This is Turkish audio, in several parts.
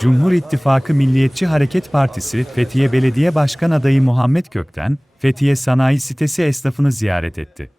Cumhur İttifakı Milliyetçi Hareket Partisi Fethiye Belediye Başkan Adayı Muhammed Kökten, Fethiye Sanayi Sitesi esnafını ziyaret etti.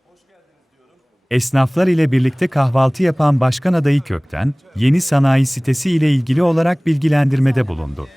Esnaflar ile birlikte kahvaltı yapan Başkan Adayı Kökten, yeni sanayi sitesi ile ilgili olarak bilgilendirmede bulundu.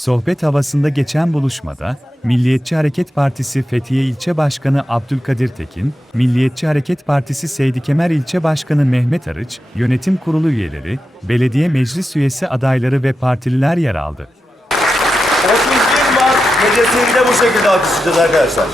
Sohbet havasında geçen buluşmada, Milliyetçi Hareket Partisi Fethiye İlçe Başkanı Abdülkadir Tekin, Milliyetçi Hareket Partisi Seydi Kemer İlçe Başkanı Mehmet Arıç, yönetim kurulu üyeleri, belediye meclis üyesi adayları ve partililer yer aldı. 31 Mart gecesinde bu şekilde alkışlayacağız arkadaşlar.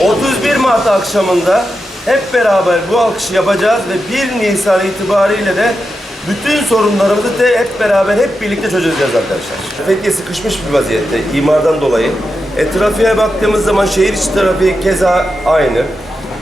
31 Mart akşamında hep beraber bu alkışı yapacağız ve 1 Nisan itibariyle de bütün sorunlarımızı de hep beraber hep birlikte çözeceğiz arkadaşlar. Fethiye sıkışmış bir vaziyette imardan dolayı. E, trafiğe baktığımız zaman şehir içi trafiği keza aynı.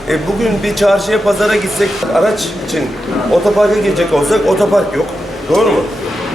E, bugün bir çarşıya pazara gitsek araç için otoparka girecek olsak otopark yok. Doğru mu?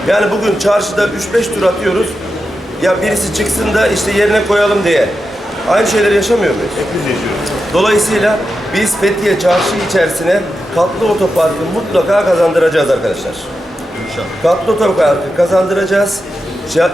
Yani bugün çarşıda 3-5 tur atıyoruz. Ya birisi çıksın da işte yerine koyalım diye. Aynı şeyleri yaşamıyor muyuz? Hepimiz yaşıyoruz. Dolayısıyla biz Fethiye çarşı içerisine katlı otoparkı mutlaka kazandıracağız arkadaşlar. Katlı otoparkı kazandıracağız.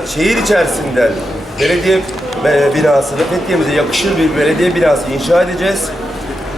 Şehir içerisinden belediye e, binasını, Fethiye'mize yakışır bir belediye binası inşa edeceğiz.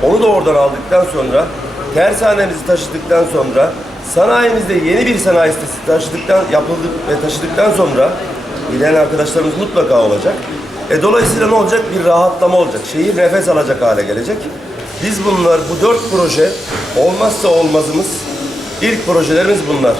Onu da oradan aldıktan sonra, tersanemizi taşıdıktan sonra, sanayimizde yeni bir sanayi sitesi taşıdıktan, yapıldık ve taşıdıktan sonra bilen arkadaşlarımız mutlaka olacak. E, dolayısıyla ne olacak? Bir rahatlama olacak. Şehir nefes alacak hale gelecek. Biz bunlar, bu dört proje olmazsa olmazımız, ilk projelerimiz bunlar.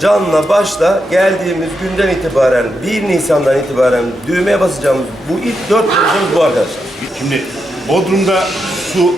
Canla başla geldiğimiz günden itibaren, 1 Nisan'dan itibaren düğmeye basacağımız bu ilk dört projemiz bu arkadaşlar. Şimdi Bodrum'da su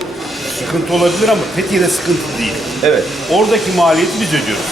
sıkıntı olabilir ama Fethiye'de sıkıntı değil. Evet. Oradaki maliyeti biz ödüyoruz.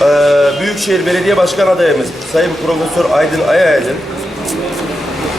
Ee, Büyükşehir Belediye Başkan adayımız Sayın Profesör Aydın Ayay'ın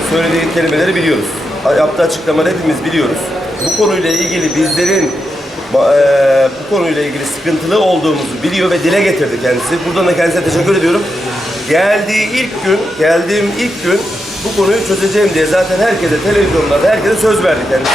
söylediği kelimeleri biliyoruz. Yaptığı açıklamaları hepimiz biliyoruz. Bu konuyla ilgili bizlerin eee, bu konuyla ilgili sıkıntılı olduğumuzu biliyor ve dile getirdi kendisi. Buradan da kendisine teşekkür ediyorum. Geldiği ilk gün, geldiğim ilk gün bu konuyu çözeceğim diye zaten herkese, televizyonlarda herkese söz verdi kendisi.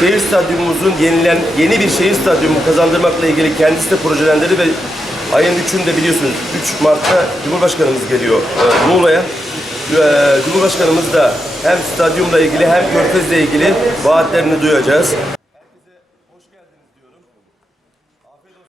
Şehir stadyumumuzun yenilen, yeni bir şehir stadyumu kazandırmakla ilgili kendisi de projelendirdi ve ayın 3'ünde biliyorsunuz 3 Mart'ta Cumhurbaşkanımız geliyor e. E, Cumhurbaşkanımız da hem stadyumla ilgili hem Körfez'le ilgili vaatlerini duyacağız.